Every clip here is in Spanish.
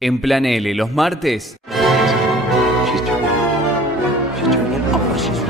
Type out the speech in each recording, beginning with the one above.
En Plan L, los martes,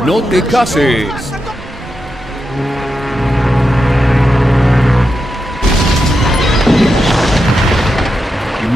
no te cases.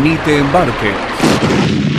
Ni te embarques.